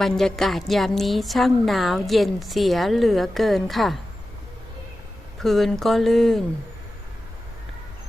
บรรยากาศยามนี้ช่างหนาวเย็นเสียเหลือเกินค่ะ พื้นก็ลื่น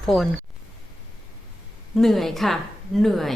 ฝน เหนื่อยค่ะ เหนื่อย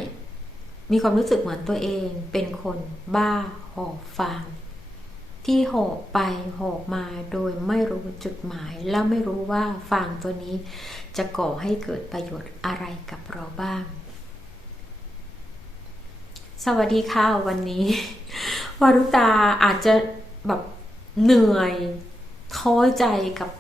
มีความรู้สึกเหมือนตัวเองเป็นคนบ้าหอบฟางที่หอบไปหอบมาโดยไม่รู้จุดหมาย แล้วไม่รู้ว่าฟางตัวนี้จะก่อให้เกิดประโยชน์อะไรกับเราบ้าง สวัสดีค่ะวันนี้วารุตาอาจจะแบบเหนื่อยท้อใจกับ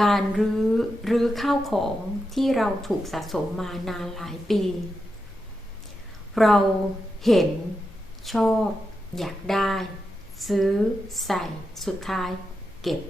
การรื้อรื้อข้าวของที่เราถูกสะสมมานานหลายปี เราเห็นชอบอยากได้ ซื้อใส่สุดท้ายเก็บ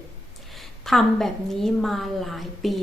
ทำแบบนี้มาหลายปี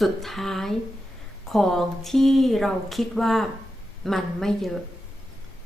สุดท้าย ของที่เราคิดว่ามันไม่เยอะ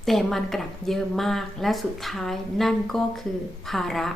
แต่มันกลับเยอะมากและสุดท้ายนั่นก็คือภาระ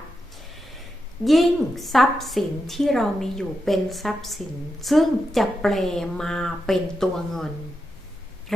ยิ่งทรัพย์สินที่เรามีอยู่เป็นทรัพย์สิน ซึ่งจะแปลมาเป็นตัวเงิน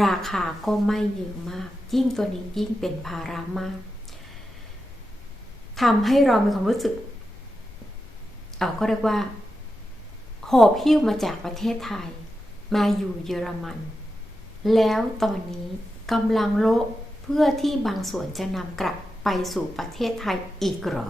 ราคาก็ไม่เยอะมาก ยิ่งตัวนี้ยิ่งเป็นภาระมากทำให้เรามีความรู้สึก เอาก็เรียกว่าหอบหิ้วมาจากประเทศไทย มาอยู่เยอรมัน แล้วตอนนี้กำลังโละ เพื่อที่บางส่วนจะนำกลับไปสู่ประเทศไทยอีกเหรอ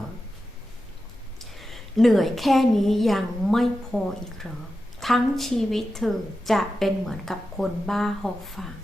เหนื่อยแค่นี้ยังไม่พออีกเหรอ ทั้งชีวิตเธอจะเป็นเหมือนกับคนบ้าหอบฟาง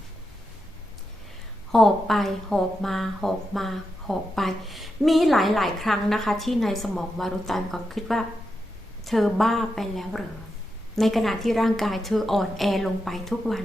หอบไปหอบมาหอบมาหอบไป มีหลายๆ ครั้งนะคะ ที่ในสมองวารุตันก็คิดว่า เธอบ้าไปแล้วเหรอ ในขณะที่ร่างกายเธออ่อนแอลงไปทุกวัน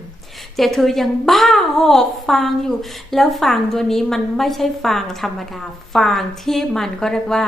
แต่เธอยังบ้าหอบฟางอยู่ แล้วฟางตัวนี้มันไม่ใช่ฟางธรรมดา ฟางที่มันก็เรียกว่า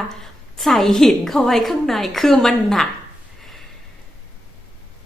ใส่หินเข้าไว้ข้างในคือมันหนัก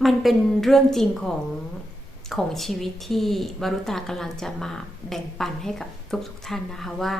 มันเป็นเรื่องจริงของของชีวิตที่วรุตากำลังจะมาแบ่งปันให้กับทุกๆทท่านนะคะว่า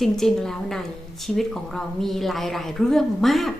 จริง ๆ แล้วในชีวิตของเรามีหลายๆเรื่องมาก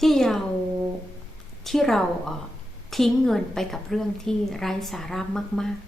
ที่เรา ที่เราทิ้งเงินไปกับเรื่องที่ไร้สาระมาก ๆ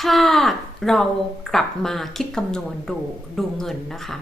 ถ้าเรากลับมาคิดคำนวณดูดูเงินนะคะ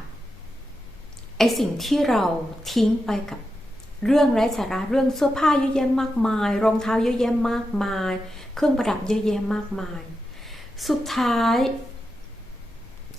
ไอสิ่งที่เราทิ้งไปกับเรื่องไร้สาระเรื่องเสื้อผ้าเยอะแยะมากมาย รองเท้าเยอะแยะมากมาย เครื่องประดับเยอะแยะมากมาย สุดท้าย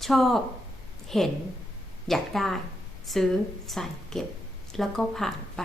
ชอบเห็น อยากได้ ซื้อใส่เก็บ แล้วก็ผ่านไป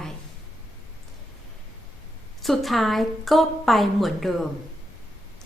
สุดท้ายก็ไปเหมือนเดิม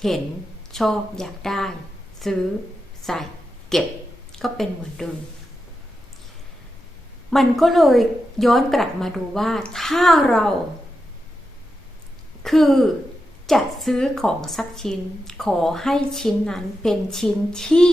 เห็นชอบอยากได้ ซื้อ ใส่ เก็บ ก็เป็นเหมือนเดิม มันก็เลยย้อนกลับมาดูว่าถ้าเรา คือจะซื้อของสักชิ้น ขอให้ชิ้นนั้นเป็นชิ้นที่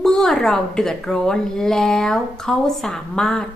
เมื่อเราเดือดร้อนแล้วเขาสามารถ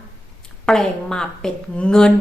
ลงมาเป็นเงิน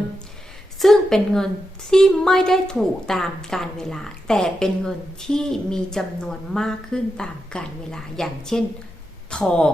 ซึ่งเป็นเงินที่ไม่ได้ถูกตามการเวลา แต่เป็นเงินที่มีจำนวนมากขึ้นตามการเวลาอย่างเช่น ทอง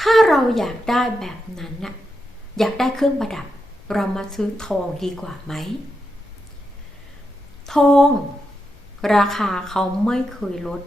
ถ้าเราอยากได้แบบนั้นน่ะอยากได้เครื่องประดับ เรามาซื้อทองดีกว่าไหม ทอง ราคาเขาไม่เคยลด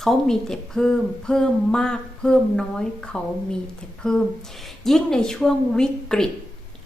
เขามีแต่เพิ่ม เพิ่มมาก เพิ่มน้อย เขามีแต่เพิ่ม ยิ่งในช่วงวิกฤต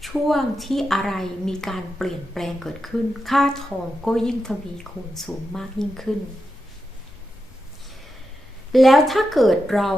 ช่วงที่อะไรมีการเปลี่ยนแปลงเกิดขึ้น ค่าทองก็ยิ่งทวีคูณสูงมากยิ่งขึ้น แล้วถ้าเกิดเรา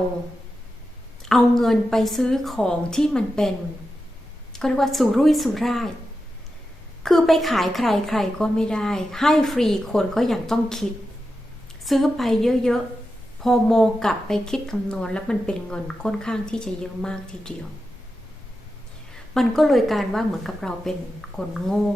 เอาเงินไปซื้อของที่มันเป็น ก็เรียกว่าสุรุ่ยสุร่าย คือไปขายใครใครก็ไม่ได้ ให้ฟรีคนก็ยังต้องคิด ซื้อไปเยอะๆ พอโมกลับไปคิดคำนวณแล้วมันเป็นเงินค่อนข้างที่จะเยอะมากทีเดียว มันก็เลยการว่าเหมือนกับเราเป็นคนโง่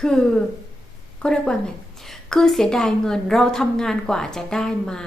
คือก็เรียกว่าไง คือเสียดายเงินเราทำงานกว่าจะได้มา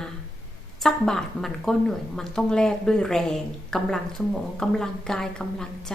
สักบาทมันก็เหนื่อย มันต้องแลกด้วยแรงกำลังสมองกำลังกายกำลังใจ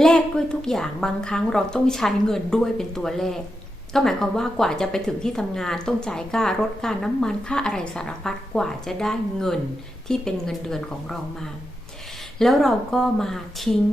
แลกด้วยทุกอย่างบางครั้งเราต้องใช้เงินด้วยเป็นตัวแลก ก็หมายความว่ากว่าจะไปถึงที่ทำงานต้องจ่ายค่ารถค่าน้ำมันค่าอะไรสารพัดกว่าจะได้เงินที่เป็นเงินเดือนของเรามา แล้วเราก็มาทิ้ง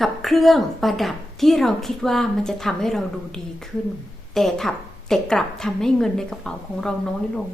กับเครื่องประดับที่เราคิดว่ามันจะทำให้เราดูดีขึ้น แต่ถับแต่กลับทำให้เงินในกระเป๋าของเราน้อยลง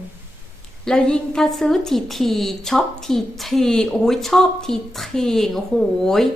แล้วยิ่งถ้าซื้อทีทีช็อปทีทีโอ้ยชอบทีทีโอ้โห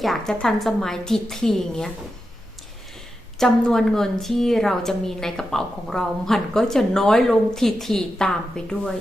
อยากจะทันสมัยทีทีอย่างเงี้ย จำนวนเงินที่เราจะมีในกระเป๋าของเรา มันก็จะน้อยลงทีทีตามไปด้วย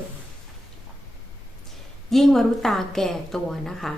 ยิ่งวรุตาแก่ตัวนะคะ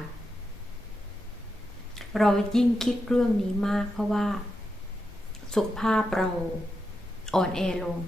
เรายิ่งคิดเรื่องนี้มากเพราะว่า สุขภาพเราอ่อนแอลง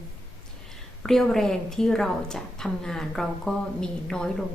เรี่ยวแรงที่เราจะทำงานเราก็มีน้อยลง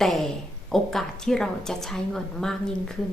แต่โอกาสที่เราจะใช้เงินมากยิ่งขึ้น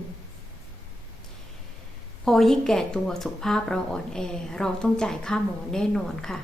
พอยิ่งแก่ตัวสุขภาพเราอ่อนแอ เราต้องจ่ายค่าหมอแน่นอนค่ะ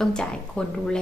ต้องจ่ายคนดูแล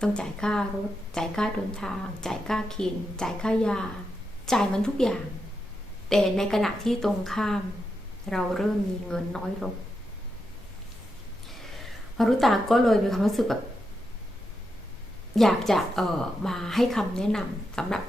ต้องจ่ายค่ารถ จ่ายค่าเดินทาง จ่ายค่าคิน จ่ายค่ายา จ่ายมันทุกอย่าง แต่ในขณะที่ตรงข้าม เราเริ่มมีเงินน้อยลงมารุตาก็เลยมีความรู้สึกแบบอยากจะเออมาให้คำแนะนำสำหรับ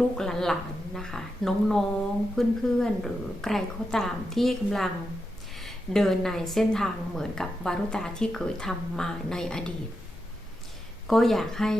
ลูกๆหลานๆนะคะ น้องๆเพื่อนๆ หรือใครก็ตามที่กำลังเดินในเส้นทางเหมือนกับวารุตาที่เคยทำมาในอดีต ก็อยากให้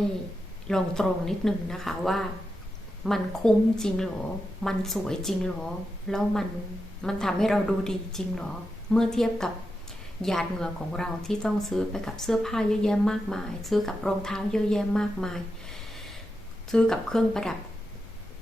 ลองตรงนิดนึงนะคะว่ามันคุ้มจริงหรอ มันสวยจริงหรอ แล้วมันมันทำให้เราดูดีจริงหรอ เมื่อเทียบกับหยาดเหงื่อของเราที่ต้องซื้อไปกับเสื้อผ้าเยอะแยะมากมาย ซื้อกับรองเท้าเยอะแยะมากมาย ซื้อกับเครื่องประดับ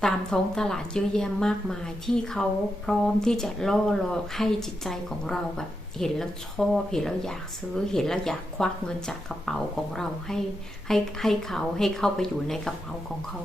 ตามท้องตลาดเยอะแยะมากมายที่เขาพร้อมที่จะล่อหลอกให้จิตใจของเราแบบเห็นแล้วชอบเห็นแล้วอยากซื้อเห็นแล้วอยากควักเงินจากกระเป๋าของเราให้ให้ให้เขาให้เข้าไปอยู่ในกระเป๋าของเขา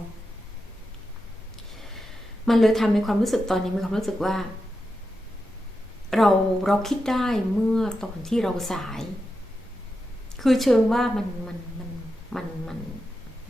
มันเลยทำให้ความรู้สึกตอนนี้มีความรู้สึกว่า เราเราคิดได้เมื่อตอนที่เราสาย คือเชิงว่ามันมันมันมันมัน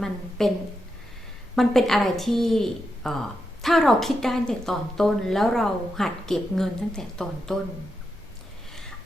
มันเป็นมันเป็นอะไรที่ ถ้าเราคิดได้ตั้งแต่ตอนต้น แล้วเราหัดเก็บเงินตั้งแต่ตอนต้น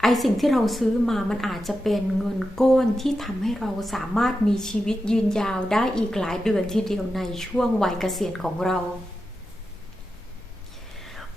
ไอสิ่งที่เราซื้อมามันอาจจะเป็นเงินก้อนที่ทำให้เราสามารถมีชีวิตยืนยาวได้อีกหลายเดือนทีเดียวในช่วงวัยเกษียณของเรา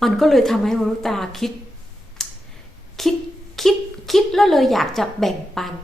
มันก็เลยทำให้วรุตาคิด คิดคิดคิดแล้วเลยอยากจะแบ่งปัน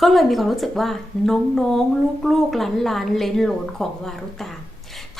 ก็เลยมีความรู้สึกว่าน้องๆ ลูกๆหลานๆเลนหลนของวารุตา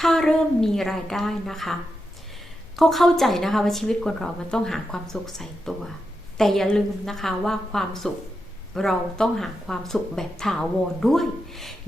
ถ้าเริ่มมีรายได้นะคะก็เข้าใจนะคะว่าชีวิตคนเรามันต้องหาความสุขใส่ตัว แต่อย่าลืมนะคะว่าความสุขเราต้องหาความสุขแบบถาวรด้วย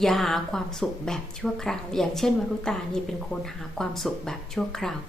อย่าหาความสุขแบบชั่วคราว อย่างเช่นวรุตานี่เป็นคนหาความสุขแบบชั่วคราว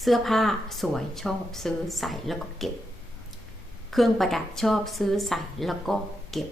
เสื้อผ้าสวยชอบซื้อใส่แล้วก็เก็บ เครื่องประดับชอบซื้อใส่แล้วก็เก็บ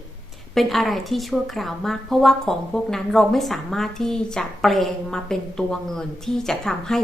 เป็นอะไรที่ชั่วคราวมาก เพราะว่าของพวกนั้นเราไม่สามารถที่จะแปลงมาเป็นตัวเงินที่จะทำให้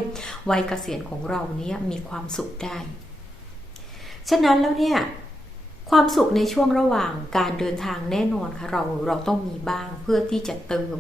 วัยเกษียณของเราเนี้ยมีความสุขได้ ฉะนั้นแล้วเนี่ยความสุขในช่วงระหว่างการเดินทางแน่นอนค่ะเราเราต้องมีบ้างเพื่อที่จะเติม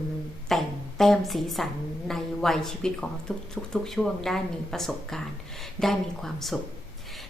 แต่งแต้มสีสันในวัยชีวิตของทุกทุกทุกช่วงได้มีประสบการณ์ ได้มีความสุข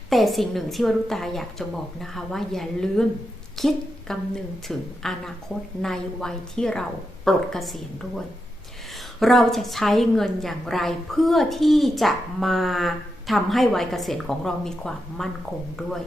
แต่สิ่งหนึ่งที่วรุตาอยากจะบอกนะคะว่าอย่าลืม คิดกำนึงถึงอนาคตในวัยที่เราปลดเกษียณด้วย เราจะใช้เงินอย่างไรเพื่อที่จะมาทำให้วัยเกษียณของเรามีความมั่นคงด้วย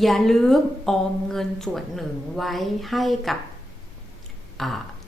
อย่าลืมออมเงินส่วนหนึ่งไว้ให้กับ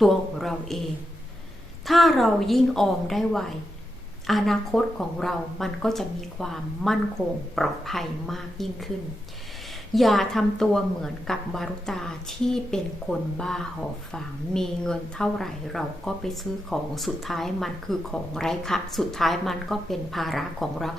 ตัวของเราเอง ถ้าเรายิ่งออมได้ไวอนาคตของเรามันก็จะมีความมั่นคงปลอดภัยมากยิ่งขึ้น อย่าทำตัวเหมือนกับวารุตาที่เป็นคนบ้าหอบฝังมีเงินเท่าไหร่เราก็ไปซื้อของสุดท้ายมันคือของไร้ค่าสุดท้ายมันก็เป็นภาระของเรา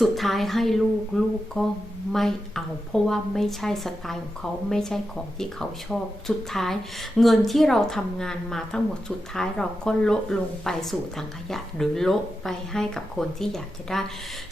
สุดท้ายให้ลูกลูกก็ไม่เอาเพราะว่าไม่ใช่สไตล์ของเขาไม่ใช่ของที่เขาชอบ สุดท้าย เงินที่เราทำงานมาทั้งหมดสุดท้ายเราก็ลดลงไปสู่ถังขยะ หรือลดไปให้กับคนที่อยากจะได้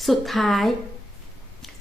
สุดท้าย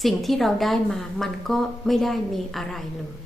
สิ่งที่เราได้มามันก็ไม่ได้มีอะไรเลย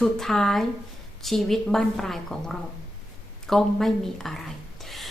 สุดท้ายชีวิตบ้านปลายของเรา ก็ไม่มีอะไร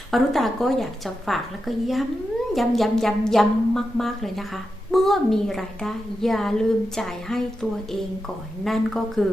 วรุตาก็อยากจะฝากแล้วก็ย้ำย้ำย้ำย้ำย้ำมาก ๆ เลยนะคะ เมื่อมีรายได้ อย่าลืมจ่ายให้ตัวเองก่อน นั่นก็คือ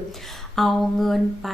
เอาเงินไป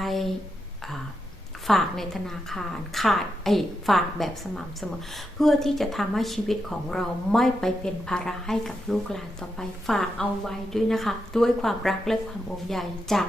ฝากในธนาคารขาดไอ้ฝากแบบสม่ำเสมอ เพื่อที่จะทำให้ชีวิตของเราไม่ไปเป็นภาระให้กับลูกหลานต่อไปฝากเอาไว้ด้วยนะคะ ด้วยความรักและความองใยจาก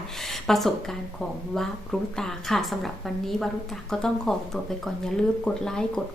ประสบการณ์ของวารุตาค่ะสำหรับวันนี้วารุตาก็ต้องขอตัวไปก่อนอย่าลืมกดไลค์กด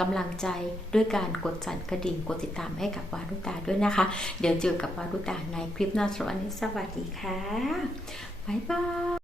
กำลังใจด้วยการกดสั่นกระดิ่งกดติดตามให้กับวารุตาด้วยนะคะ เดี๋ยวเจอกับวารุตาในคลิปหน้าสวันนี้สวัสดีค่ะบ๊ายบาย